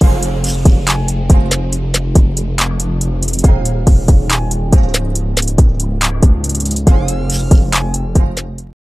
you